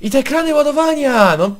I te ekrany ładowania! No...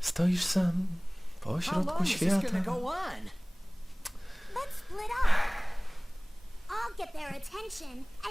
Stoisz sam pośrodku świata.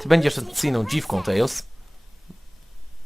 Ty będziesz the dziwką. Tails.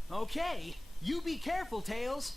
Okay, you be careful, Tails.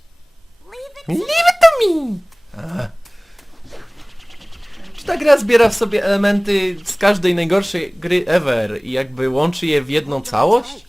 Leave it Leave it to me! Aha. Czy ta gra zbiera w sobie elementy z każdej najgorszej gry ever i jakby łączy je w jedną całość?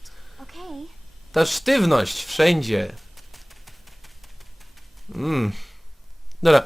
Ta sztywność wszędzie. Mm. Dobra.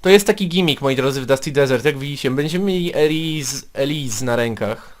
To jest taki gimmick, moi drodzy, w Dusty Desert. Jak widzicie, będziemy mieli Elise, Elise na rękach.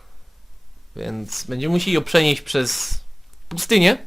Więc będziemy musieli ją przenieść przez pustynię.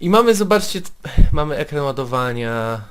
I mamy, zobaczcie, mamy ekran ładowania.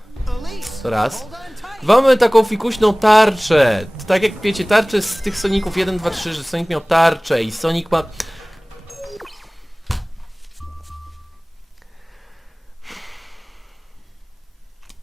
To raz. Mamy taką fikuśną tarczę. To Tak jak wiecie, tarcze z tych Soników 1, 2, 3, że Sonic miał tarczę i Sonic ma...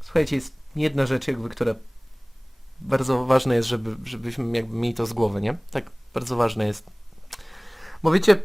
Słuchajcie, jest jedna rzecz jakby, która bardzo ważna jest, żeby, żebyśmy jakby mieli to z głowy, nie? Tak, bardzo ważne jest. Bo wiecie,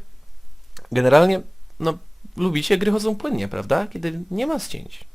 generalnie, no, lubicie, gry chodzą płynnie, prawda? Kiedy nie ma ścięć.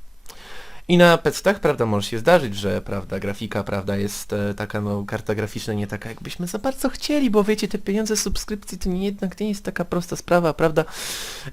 I na pectach, prawda, może się zdarzyć, że, prawda, grafika, prawda, jest e, taka, no, karta graficzna nie taka, jakbyśmy za bardzo chcieli, bo wiecie, te pieniądze subskrypcji to nie jednak nie jest taka prosta sprawa, prawda?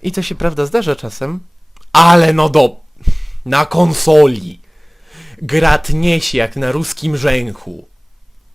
I to się, prawda, zdarza czasem. Ale no do... na konsoli. Gra tnie się jak na ruskim rzęchu.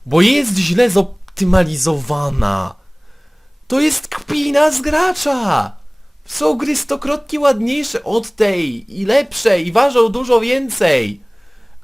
Bo jest źle zoptymalizowana. To jest kpina z gracza! Są gry stokrotnie ładniejsze od tej i lepsze i ważą dużo więcej.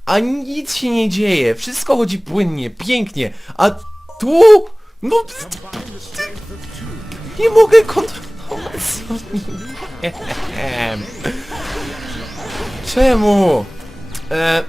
A nic się nie dzieje, wszystko chodzi płynnie, pięknie, a tu... No... Nie mogę kontrolować. Czemu? E,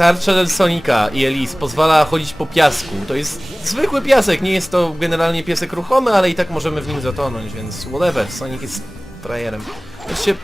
tarcza Sonika i Elise pozwala chodzić po piasku. To jest zwykły piasek, nie jest to generalnie piesek ruchomy, ale i tak możemy w nim zatonąć, więc whatever, Sonic jest frajerem. Wreszcie...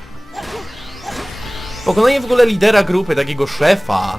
Pokonanie w ogóle lidera grupy, takiego szefa,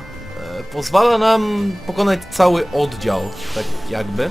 e, pozwala nam pokonać cały oddział, tak jakby.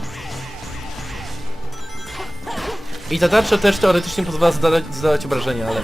I ta tarcza też teoretycznie pozwala zadać, zadać obrażenia, ale.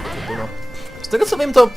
Z tego co wiem to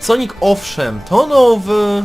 Sonic owszem tonął w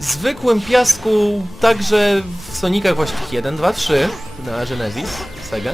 zwykłym piasku także w Sonicach właśnie 1, 2, 3 na Genesis, Sega,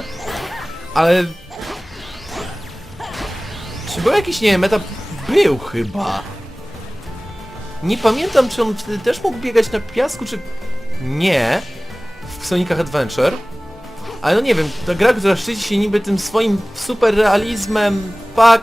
ale czy był jakiś, nie wiem, etap? Był chyba. Nie pamiętam, czy on wtedy też mógł biegać na piasku, czy... Nie. W Sonicach Adventure. Ale no nie wiem, ta gra, która szczyci się niby tym swoim super realizmem, pak...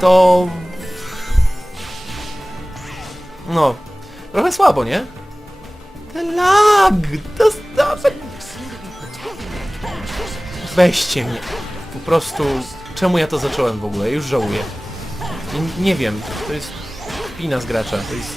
To... No. Trochę słabo, nie? Ten lag! Nawet... Weźcie mnie. Po prostu... Czemu ja to zacząłem w ogóle? Już żałuję. Nie, nie wiem. To jest kpina z gracza. To jest...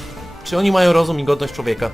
Czy oni mają rozum i godność człowieka?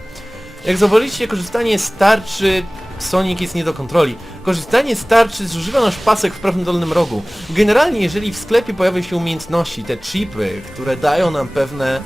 Jak zauważyliście, korzystanie z tarczy Sonic jest nie do kontroli. Korzystanie z tarczy zużywa nasz pasek w prawym dolnym rogu. Generalnie, jeżeli w sklepie pojawią się umiejętności, te chipy, które dają nam pewne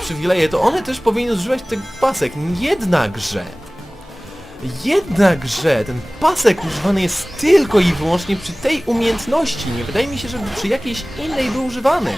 przywileje, to one też powinny zużywać ten pasek. Jednakże, jednakże ten pasek używany jest tylko i wyłącznie przy tej umiejętności. Nie wydaje mi się, żeby przy jakiejś innej był używany.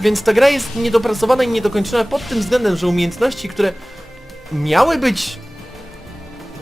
Więc ta gra jest niedopracowana i niedokończona pod tym względem, że umiejętności, które miały być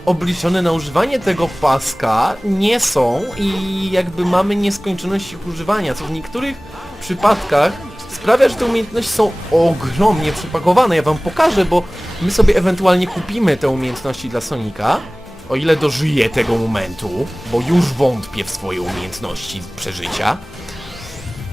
obliczone na używanie tego paska nie są i jakby mamy nieskończoność ich używania, co w niektórych przypadkach sprawia, że te umiejętności są ogromnie przepakowane. Ja wam pokażę, bo my sobie ewentualnie kupimy te umiejętności dla Sonika, o ile dożyję tego momentu, bo już wątpię w swoje umiejętności przeżycia,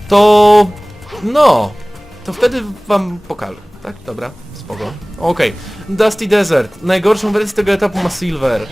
to no, to wtedy wam pokażę. Tak? Dobra, spoko. Okej. Dusty Desert. Najgorszą wersję tego etapu ma Silver.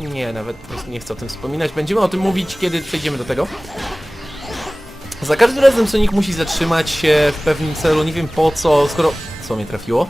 Nie, nawet nie chcę o tym wspominać. Będziemy o tym mówić, kiedy przejdziemy do tego. Za każdym razem Sonic musi zatrzymać się w pewnym celu, nie wiem po co, skoro... Co mnie trafiło?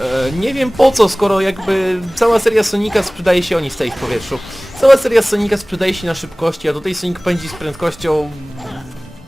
E, nie wiem po co, skoro jakby cała seria Sonika sprzedaje się... Oni stoi w powietrzu. Cała seria Sonika sprzedaje się na szybkości, a tutaj Sonic pędzi z prędkością...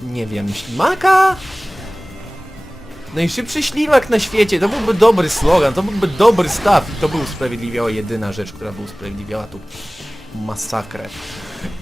Nie wiem, ślimaka? Najszybszy ślimak na świecie, to byłby dobry slogan, to byłby dobry staw i to by usprawiedliwiała jedyna rzecz, która by usprawiedliwiała tu masakrę.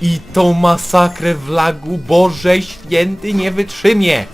I tą masakrę w lagu, Boże święty, nie wytrzymie!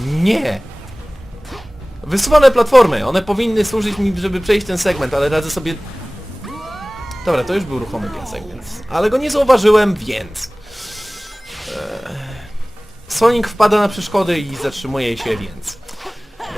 Nie! Wysuwane platformy, one powinny służyć mi, żeby przejść ten segment, ale radzę sobie... Dobra, to już był ruchomy piasek, więc... Ale go nie zauważyłem, więc... Eee, Sonic wpada na przeszkody i zatrzymuje się, więc...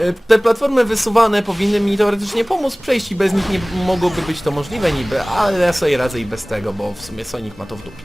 E, Te platformy wysuwane powinny mi teoretycznie pomóc przejść i bez nich nie mogłoby być to możliwe niby, ale ja sobie radzę i bez tego, bo w sumie Sonic ma to w dupie.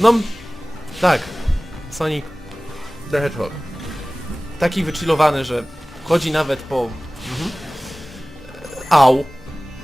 No, tak. Sonic the Hedgehog. Taki wychillowany, że chodzi nawet po... Mhm. E, Au.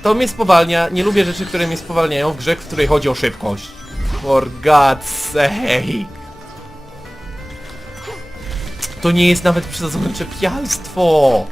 To mnie spowalnia. Nie lubię rzeczy, które mnie spowalniają w grze, w której chodzi o szybkość. For God's sake. To nie jest nawet przesadzone czepialstwo.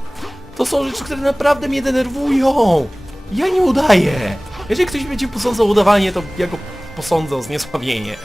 To są rzeczy, które naprawdę mnie denerwują. Ja nie udaję. Jeżeli ktoś będzie posądzał udawanie, to ja go posądzę o zniesławienie.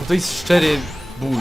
Bo to jest szczery ból.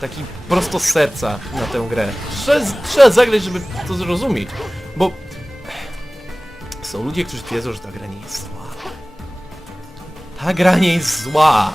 Taki prosto z serca na tę grę. Trzeba, trzeba zagrać, żeby to zrozumieć. Bo są ludzie, którzy twierdzą, że ta gra nie jest zła. Ta gra nie jest zła.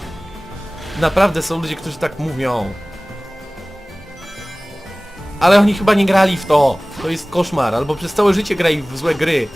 Naprawdę są ludzie, którzy tak mówią. Ale oni chyba nie grali w to. To jest koszmar. Albo przez całe życie grali w złe gry.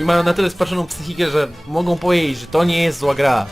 I mają na tyle spaczoną psychikę, że mogą powiedzieć, że to nie jest zła gra.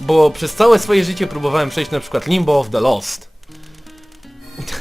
Bo przez całe swoje życie próbowałem przejść na przykład Limbo of the Lost.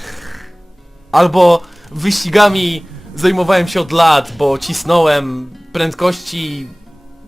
Albo wyścigami zajmowałem się od lat, bo cisnąłem prędkości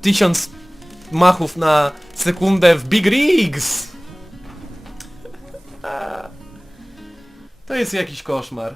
tysiąc machów na sekundę w Big Rigs. To jest jakiś koszmar.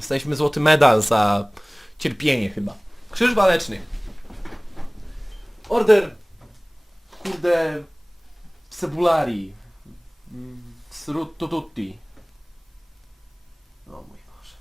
Dostaliśmy złoty medal za cierpienie chyba. Krzyż waleczny. Order... Kurde... Cebulari. Srutututti. O mój Boże.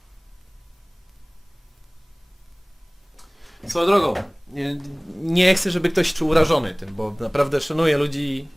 Swoją drogą, nie, nie chcę, żeby ktoś czuł urażony tym, bo naprawdę szanuję ludzi,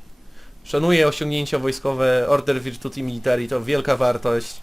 szanuję osiągnięcia wojskowe, Order Virtuti Militari to wielka wartość,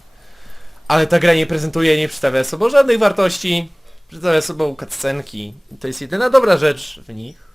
ale ta gra nie prezentuje, nie przedstawia sobą żadnych wartości, przedstawia sobą cutscenki. I To jest jedyna dobra rzecz w nich.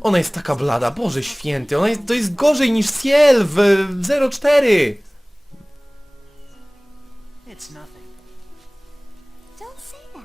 Ona jest taka blada, Boże święty, ona jest, to jest gorzej niż Ciel w 0.4! It's nothing. Don't say that.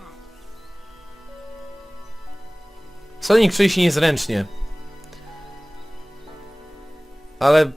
Sonic czuje się niezręcznie. Ale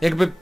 jakby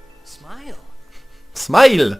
Smile.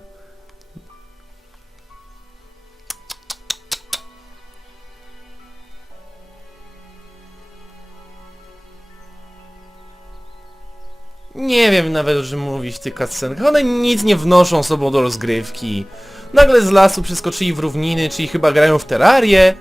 Nie wiem nawet o czym mówić w tych cutscenkach. One nic nie wnoszą sobą do rozgrywki. Nagle z lasu przeskoczyli w równiny, czyli chyba grają w terrarię,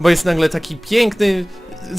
bo jest nagle taki piękny,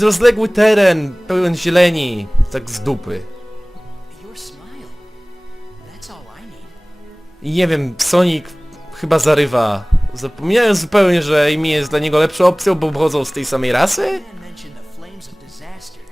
rozległy teren, pełen zieleni, tak z dupy. Nie wiem, Sonic chyba zarywa. Zapomniałem zupełnie, że imię jest dla niego lepszą opcją, bo pochodzą z tej samej rasy?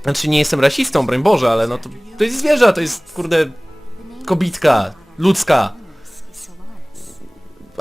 Znaczy nie jestem rasistą, broń Boże, ale no to, to jest zwierzę, to jest kurde kobitka, ludzka.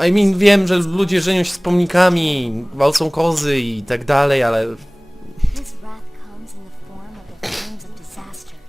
I mean, wiem, że ludzie żenią się z pomnikami, walczą kozy i tak dalej, ale...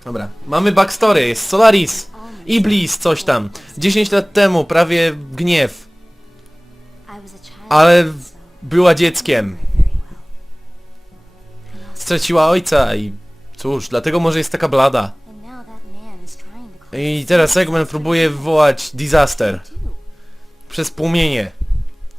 Dobra, mamy backstory, jest Solaris, Iblis, coś tam. 10 lat temu, prawie gniew, ale była dzieckiem. Straciła ojca i cóż, dlatego może jest taka blada. I teraz Eggman próbuje wywołać disaster przez płomienie.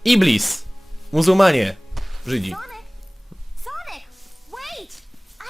Iblis! Muzułmanie! Żydzi. Sonic! Sonic! Wait! I can't run that fast.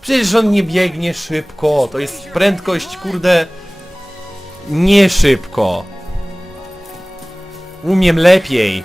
Przecież on nie biegnie szybko, to jest prędkość, kurde... Nie szybko. Umiem lepiej.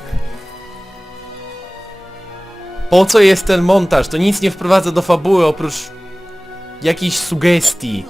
Po co jest ten montaż? To nic nie wprowadza do fabuły oprócz jakichś sugestii.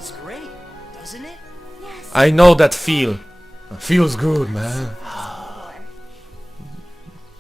I know that feel. Feels good, man.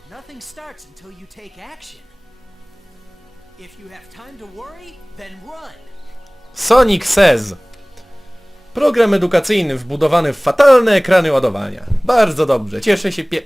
Nothing starts until you take action. If you have time to worry, then run. Sonic says. Program edukacyjny wbudowany w fatalne ekrany ładowania. Bardzo dobrze, cieszę się pie...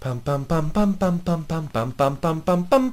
Pam pam pam pam pam pam pam pam pam pam pam pam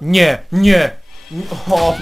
Nie, nie! O,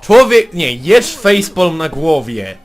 człowiek... Nie, jesz facepalm na głowie.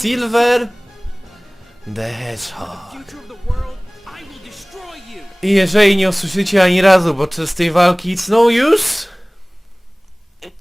Silver... The Hedgehog. I jeżeli nie usłyszycie ani razu podczas tej walki It's no use...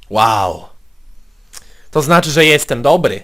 Wow. To znaczy, że jestem dobry.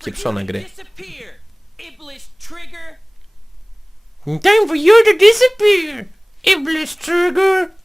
Spieprzone gry. Time for you to disappear, Iblis Trigger.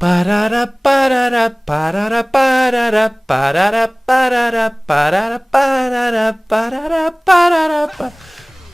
Parara parara parara parara parara parara parara parara parara parara pa...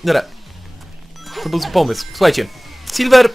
Dobra. To był pomysł. Słuchajcie. Silver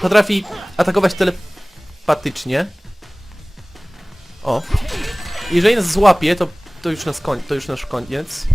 potrafi atakować telepatycznie. O. Jeżeli nas złapie, to, to już nas koń, to już nasz koniec.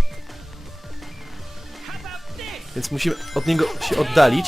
Więc musimy od niego się oddalić.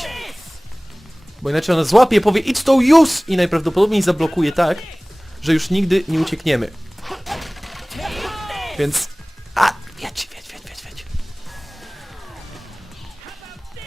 Bo inaczej on złapie, powie It's to use! I najprawdopodobniej zablokuje tak, że już nigdy nie uciekniemy. Więc... A! Wiecie, wiecie, wiecie, wiecie, wiecie.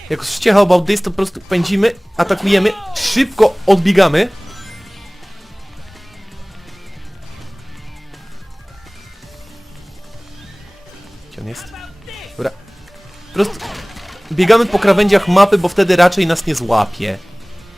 Jak już ściecha about this, to po prostu pędzimy, atakujemy, szybko odbiegamy. Gdzie on jest? Dobra. Po prostu biegamy po krawędziach mapy, bo wtedy raczej nas nie złapie.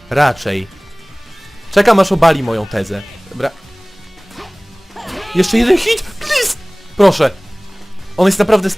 Raczej. Czekam aż obali moją tezę. Dobra. Jeszcze jeden hit! Please! Proszę. On jest naprawdę...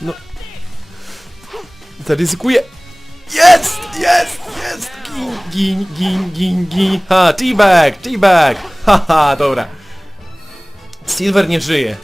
No... Zaryzykuję. Jest! Jest! Jest! Gin, gin, gin, gin. Ha! Teabag! Teabag! Haha, dobra. Silver nie żyje.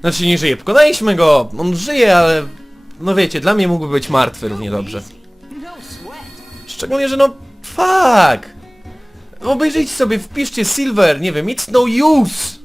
Znaczy nie żyje. Pokonaliśmy go! On żyje, ale... No wiecie, dla mnie mógłby być martwy równie dobrze. Szczególnie, że no... Fuck! Obejrzyjcie sobie, wpiszcie Silver, nie wiem, it's no use!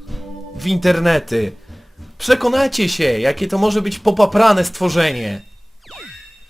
W internety. Przekonacie się, jakie to może być popaprane stworzenie.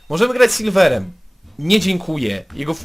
Możemy grać Silverem. Nie dziękuję. Jego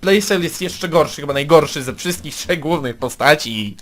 playstyle jest jeszcze gorszy, chyba najgorszy ze wszystkich trzech głównych postaci.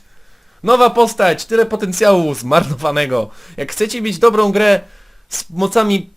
Nowa postać, tyle potencjału zmarnowanego. Jak chcecie mieć dobrą grę z mocami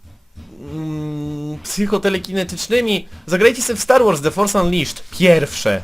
mm, psychotelekinetycznymi, zagrajcie sobie w Star Wars The Force Unleashed. Pierwsze.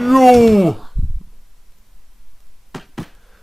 Ju!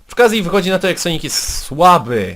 Przy okazji wychodzi na to, jak Sonic jest słaby.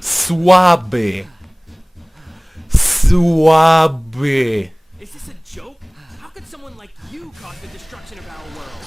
Słaby. Słaby. is this a joke?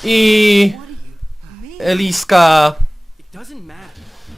I? Eliska,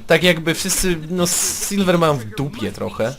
tak jakby wszyscy, no Silver mają w dupie trochę.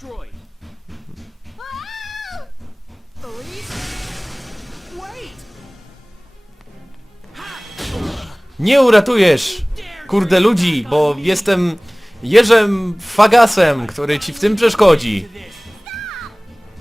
Nie uratujesz, kurde ludzi, bo jestem Jerzem Fagasem, który ci w tym przeszkodzi.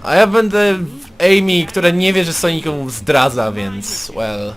A ja będę Amy, która nie wie, że Sonic ją zdradza, więc well...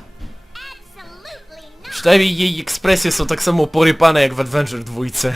Przynajmniej jej ekspresje są tak samo porypane jak w Adventure dwójce.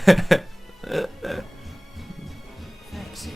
Thanks, Amy.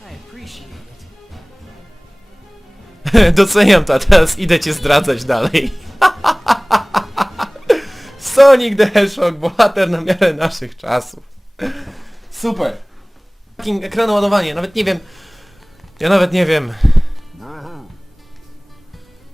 I appreciate it. Doceniam to, a teraz idę cię zdradzać dalej. Sonic the Hedgehog, bohater na miarę naszych czasów. Super. Ekran ładowanie, nawet nie wiem. Ja nawet nie wiem.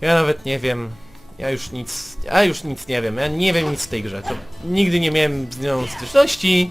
Ja nawet nie wiem. Ja już nic, ja już nic nie wiem. Ja nie wiem nic w tej grze. To nigdy nie miałem z nią styczności.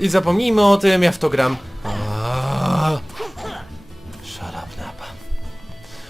I zapomnijmy o tym, ja w to gram. Aaaa. Shut up, Napa.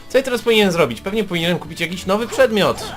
Co ja teraz powinienem zrobić? Pewnie powinienem kupić jakiś nowy przedmiot.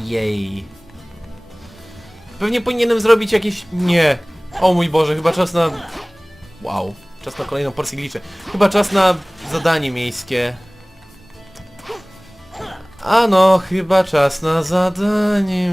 Jej. Pewnie powinienem zrobić jakieś... Nie. O mój Boże, chyba czas na... Wow. Czas na kolejną porcję gliczy. Chyba czas na zadanie miejskie. A no, chyba czas na zadanie...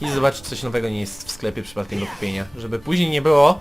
I zobaczyć, coś nowego nie jest w sklepie przypadkiem do kupienia. Żeby później nie było,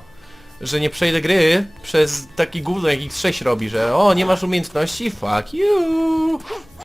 że nie przejdę gry przez taki gówno jak X6 robi, że o, nie masz umiejętności, fuck you.